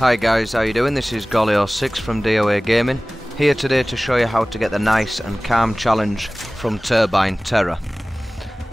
Hi guys, how you doing? This is Golio6 from DOA Gaming, here today to show you how to get the nice and calm challenge from Turbine Terror.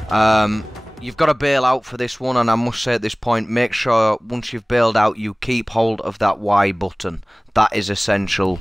Um, you've got to bail out for this one and I must say at this point, make sure once you've bailed out you keep hold of that Y button. That is essential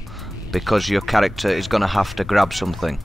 because your character is going to have to grab something.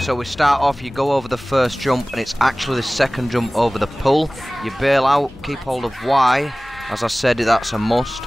So we start off, you go over the first jump and it's actually the second jump over the pull. You bail out, keep hold of Y, as I said that's a must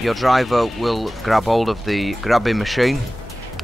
your driver will grab hold of the grabbing machine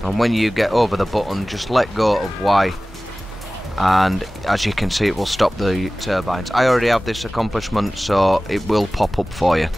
and when you get over the button just let go of Y and as you can see it will stop the turbines. I already have this accomplishment so it will pop up for you.